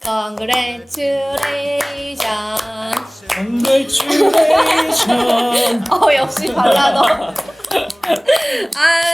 Congratulations. Congratulations. 어 역시 발라더. 아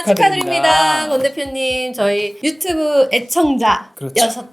축하드립니다, 축하드립니다. 권 대표님. 저희 유튜브 애청자였었던 그렇죠.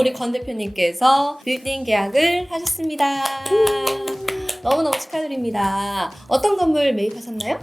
우리 권 대표님께서 빌딩 계약을 하셨습니다. 너무너무 축하드립니다. 어떤 건물 매입하셨나요?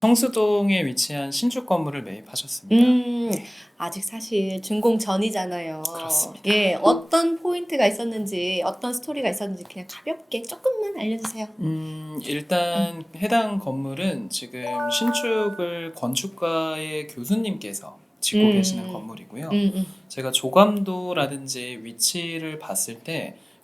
성수동에 위치한 신축 건물을 매입하셨습니다. 음, 아직 사실 준공 전이잖아요. 그렇습니다. 예, 어떤 포인트가 있었는지, 어떤 스토리가 있었는지 그냥 가볍게 조금만 알려주세요. 음, 일단 해당 건물은 지금 신축을 건축가의 교수님께서 짓고 음. 계시는 건물이고요. 음, 음. 제가 조감도라든지 위치를 봤을 때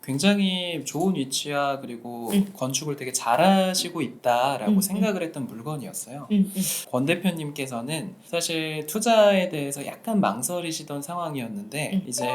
굉장히 좋은 위치와 그리고 음. 건축을 되게 잘하시고 있다라고 음, 생각을 했던 물건이었어요. 음, 음. 권 대표님께서는 사실 투자에 대해서 약간 망설이시던 상황이었는데 음. 이제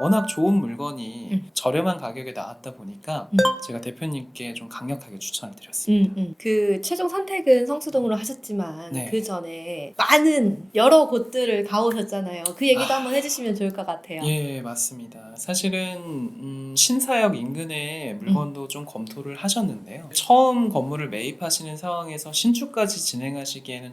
워낙 좋은 물건이 음. 저렴한 가격에 나왔다 보니까 음. 제가 대표님께 좀 강력하게 추천을 드렸습니다. 음, 음. 그 최종 선택은 성수동으로 하셨지만 네. 그 전에 많은 여러 곳들을 가보셨잖아요. 그 얘기도 한번 해주시면 좋을 것 같아요. 예, 맞습니다. 사실은 음, 신사 역 인근의 물건도 좀 검토를 하셨는데요. 처음 건물을 매입하시는 상황에서 신축까지 진행하시기에는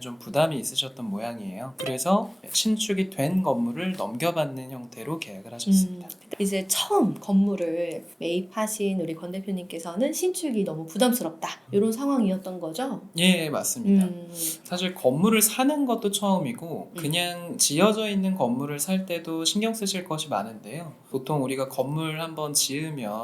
좀 부담이 있으셨던 모양이에요. 그래서 신축이 된 건물을 넘겨받는 형태로 계약을 하셨습니다. 음, 이제 처음 건물을 매입하신 우리 권 대표님께서는 신축이 너무 부담스럽다 이런 상황이었던 거죠. 예, 맞습니다. 음, 사실 건물을 사는 것도 처음이고 음. 그냥 지어져 있는 건물을 살 때도 신경 쓰실 것이 많은데요. 보통 우리가 건물 한번 지으면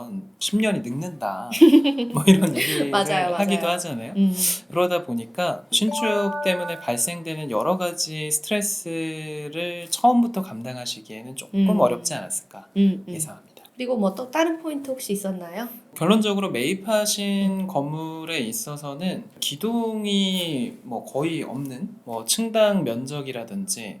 10년이 늙는다. 뭐 이런 얘기를 맞아요, 하기도 맞아요. 하잖아요. 음, 그러다 보니까 신축 때문에 발생되는 여러 가지 스트레스를 처음부터 감당하시기에는 조금 음. 어렵지 않았을까 음, 음. 예상합니다. 그리고 뭐 또 다른 포인트 혹시 있었나요? 결론적으로 매입하신 건물에 있어서는 기둥이 뭐 거의 없는 뭐 층당 면적이라든지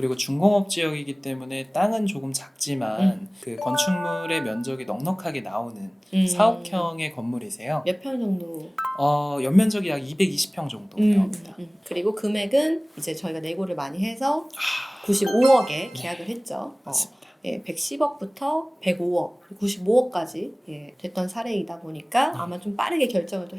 그리고 중공업 지역이기 때문에 땅은 조금 작지만 그 건축물의 면적이 넉넉하게 나오는 음. 사옥형의 건물이세요. 몇 평 정도? 어, 연면적이 약 220평 정도 음, 나옵니다. 음, 음. 그리고 금액은 이제 저희가 내고를 많이 해서 아, 95억에 계약을 했죠. 어, 맞습니다. 예, 110억부터 105억, 95억까지 예, 됐던 사례이다 보니까 아마 좀 빠르게 결정을 또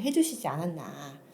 해주시지 않았나.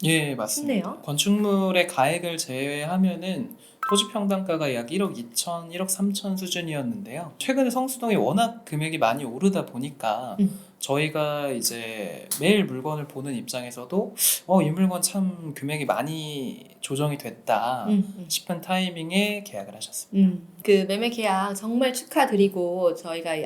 예, 맞습니다. 싶네요. 건축물의 가액을 제외하면은 토지 평당가가 약 1억 2천, 1억 3천 수준이었는데요. 최근에 성수동이 워낙 금액이 많이 오르다 보니까 음. 저희가 이제 매일 물건을 보는 입장에서도 어, 이 물건 참 금액이 많이 조정이 됐다 음, 음. 싶은 타이밍에 계약을 하셨습니다. 음, 그 매매 계약 정말 축하드리고 저희가 이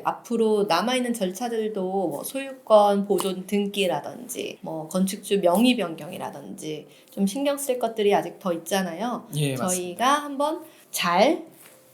앞으로 남아 있는 절차들도 뭐 소유권 보존 등기라든지 뭐 건축주 명의 변경이라든지 좀 신경 쓸 것들이 아직 더 있잖아요. 예, 맞습니다. 저희가 한번 잘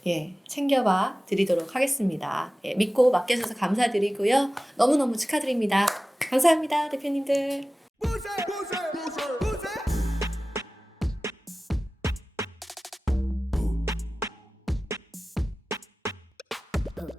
예, 챙겨봐 드리도록 하겠습니다. 예, 믿고 맡겨주셔서 감사드리고요. 너무너무 축하드립니다. 감사합니다, 대표님들.